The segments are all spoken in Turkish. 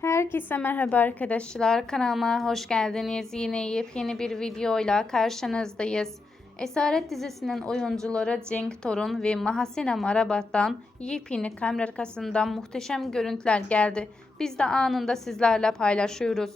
Herkese merhaba arkadaşlar. Kanalıma hoş geldiniz. Yine yepyeni bir videoyla karşınızdayız. Esaret dizisinin oyuncuları Cenk Torun ve Mahasina Marabat'tan yepyeni kamera arkasından muhteşem görüntüler geldi. Biz de anında sizlerle paylaşıyoruz.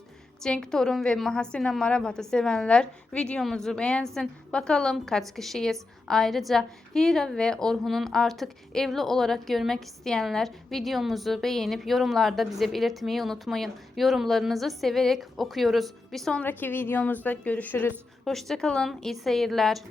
Cenk Torun ve Mahasina Marabat'ı sevenler videomuzu beğensin. Bakalım kaç kişiyiz. Ayrıca Hira ve Orhun'un artık evli olarak görmek isteyenler videomuzu beğenip yorumlarda bize belirtmeyi unutmayın. Yorumlarınızı severek okuyoruz. Bir sonraki videomuzda görüşürüz. Hoşçakalın, iyi seyirler.